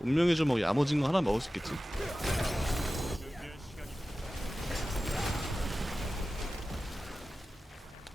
운명의 주먹 야무진 거 하나 먹을 수 있겠지.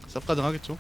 쌉 가능하겠죠?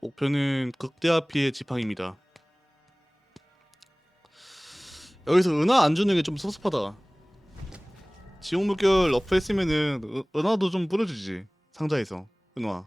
목표는 극대화 피해 지팡입니다. 여기서 은하 안 주는 게 좀 섭섭하다 지옥 물결 러프 했으면은 은- 은하도 좀 뿌려주지 상자에서 은화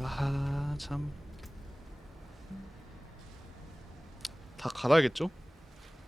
아하 참. 다 갈아야겠죠?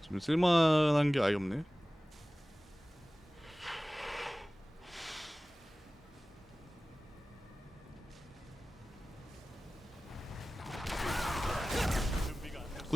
지금 쓸만한 게 아예 없네.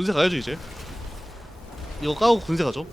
군세 가야죠 이제. 이거 까고 군세 가죠.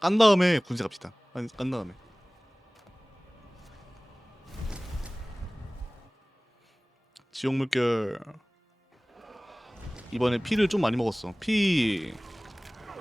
깐 다음에 군세 갑시다. 깐, 깐 다음에. 지옥 물결 이번에 피를 좀 많이 먹었어. 피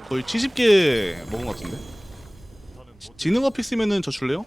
거의 70개 먹은 것 같은데. 지- 지능 어피스면은 저 줄래요?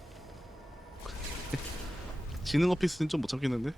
지능 어피스는 좀 못 참겠는데.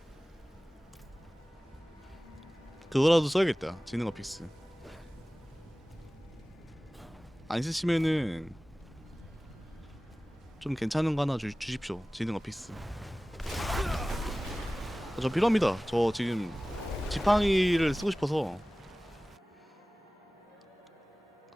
그거라도 써야겠다. 지능 어피스. 안 쓰시면은 좀 괜찮은 거 하나 주, 주십시오. 지능 어피스. 아, 저 필요합니다. 저 지금 지팡이를 쓰고 싶어서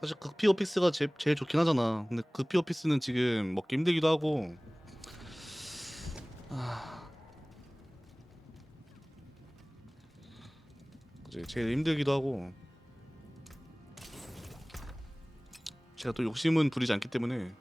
사실 극피 오피스가 제, 제일 좋긴 하잖아. 근데 극피 오피스는 지금 먹기 힘들기도 하고 아... 그치, 제일 힘들기도 하고 제가 또 욕심은 부리지 않기 때문에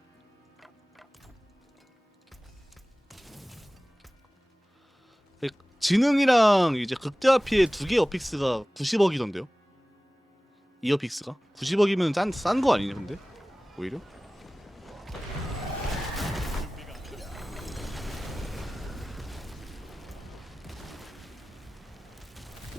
지능이랑 이제 극대화 피해 두 개 어픽스가 90억이던데요? 이 어픽스가? 90억이면 싼 싼 거 아니냐 근데? 오히려?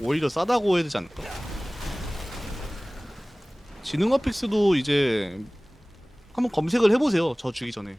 오히려 싸다고 해야 되지 않을까? 지능 어픽스도 이제 한번 검색을 해보세요 저 주기 전에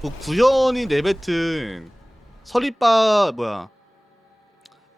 그 구현이 내뱉은 서리빠 뭐야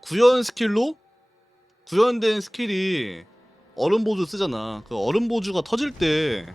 구현 스킬로 구현된 스킬이 얼음 보주 쓰잖아. 그 얼음 보주가 터질 때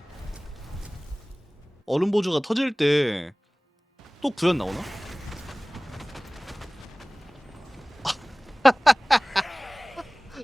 얼음 보주가 터질 때 또 구현 나오나?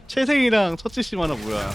채생이랑 첫치심 하나 뭐야?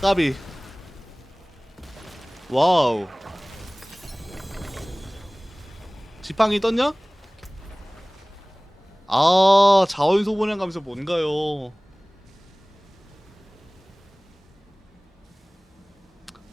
까비. 와우. 지팡이 떴냐? 아 자원 소모량 가면서 뭔가요?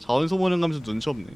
자원 소모량 가면서 눈치 없네.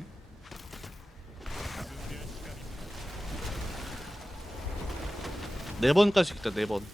네 번까지 있다 네 번.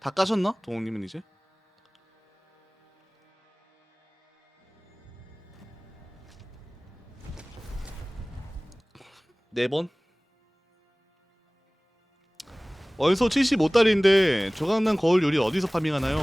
다 까셨나? 동욱님은 이제? 네 번? 월소 75달인데 조각난 거울 요리 어디서 파밍하나요?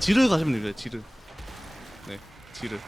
지르 가시면 됩니다. 지르. 네, 지르.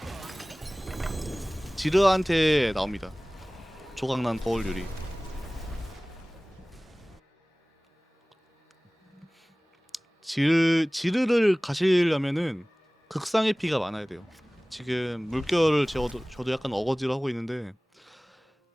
지르한테 나옵니다. 조각난 거울 요리. 지르 지르를 가시려면은 극상의 피가 많아야 돼요. 지금 물결을 저도 저도 약간 어거지로 하고 있는데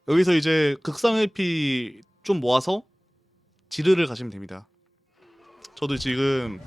여기서 이제 극상의 피 좀 모아서 지르를 가시면 됩니다. 저도 지금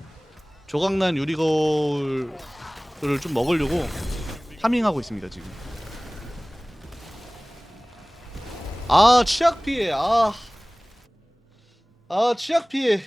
조각난 유리거울을 좀 먹으려고 타밍하고 있습니다 지금. 아 취약 피해. 아아 아, 아 취약 피해.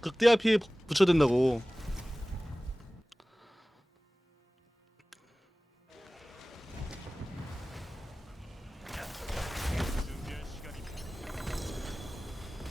극대화 피해 붙여야 된다고.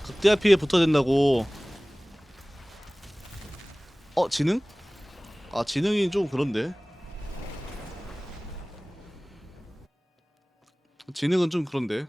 극대화 피해 붙어야 된다고. 어 지능? 아 지능이 좀 그런데. 지능은 좀 그런데.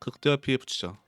극대화 피해 붙이자.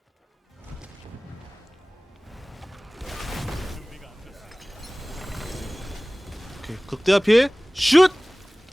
오케이 극대화 피해 슛!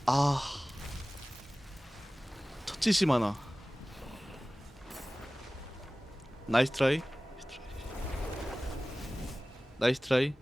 아 첫짓이 많아 나이스 트라이. 나이스 트라이.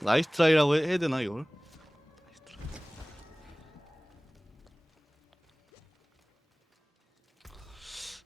나이스 트라이라고 해- 해야 되나 이걸?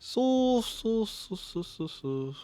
쏘쏘쏘쏘쏘쏘.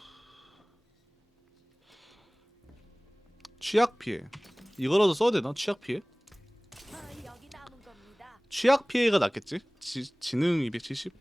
취약 피해 이거라도 써야 되나 취약 피해? 취약 피해가 낫겠지? 지, 지능 270?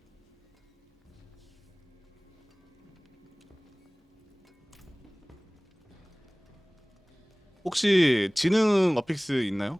혹시 지능 어픽스 있나요?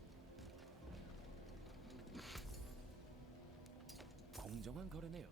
공정한 거래네요.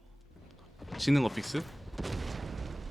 지능 어픽스?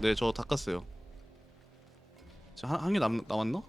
네, 저 다 깠어요. 한개 남 남았나?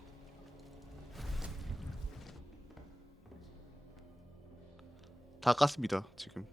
다 깠습니다, 지금.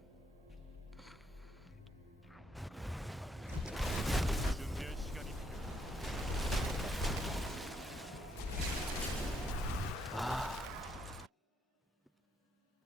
아,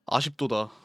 아쉽도다.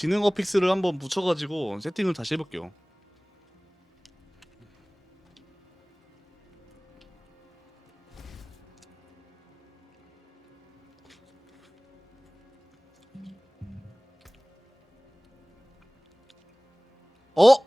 지능 어픽스를 한번 붙여가지고 세팅을 다시 해볼게요. 어?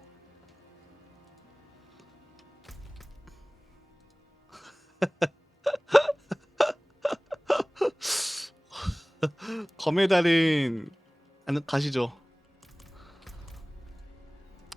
검의 달인 안- 가시죠.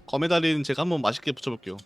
검의 달인 제가 한번 맛있게 붙여볼게요.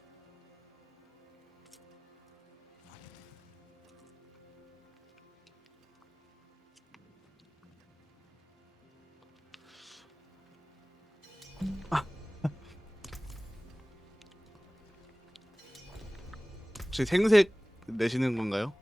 혹시 생색 내시는 건가요?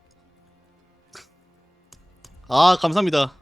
아 감사합니다.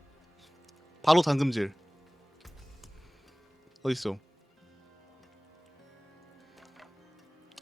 바로 당금질. 어딨어?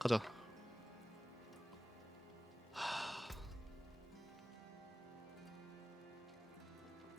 가자. 하.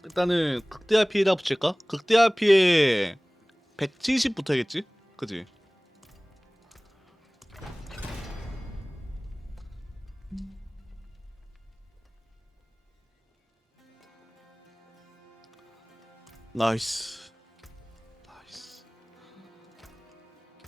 일단은 극대화 피해다 붙일까? 극대화 피해 170 붙어야겠지? 그지? 나이스. 나이스.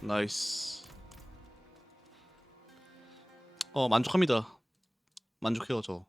나이스. 어 만족합니다. 만족해요 저.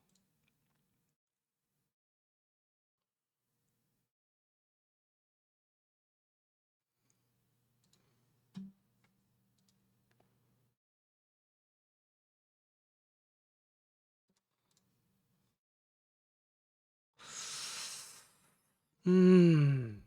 음.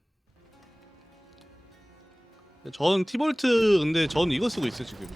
전 티볼트 근데 전 이거 쓰고 있어요 지금.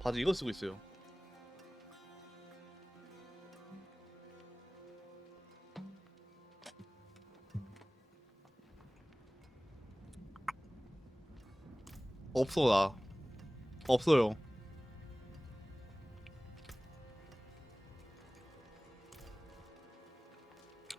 바지 이거 쓰고 있어요. 없어 나. 없어요.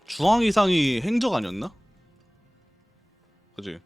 중앙 이상이 행적 아니었나? 그지?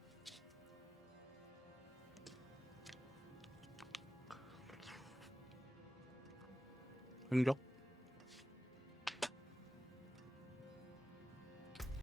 행적?